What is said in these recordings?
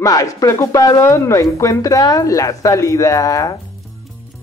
Más preocupado no encuentra la salida.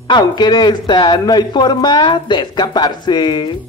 Aunque de esta no hay forma de escaparse.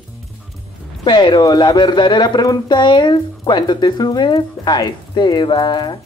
Pero la verdadera pregunta es, ¿cuándo te subes a Esteba?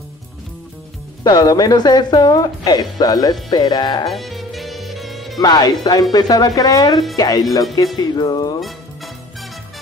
Todo menos eso es solo espera. Mais ha empezado a creer que ha enloquecido.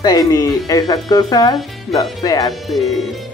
Penny, esas cosas no se hacen.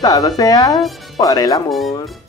Todo sea por el amor.